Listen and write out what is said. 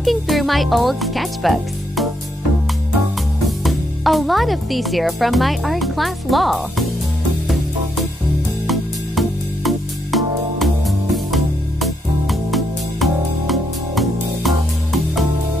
looking through my old sketchbooks. A lot of these are from my art class lol.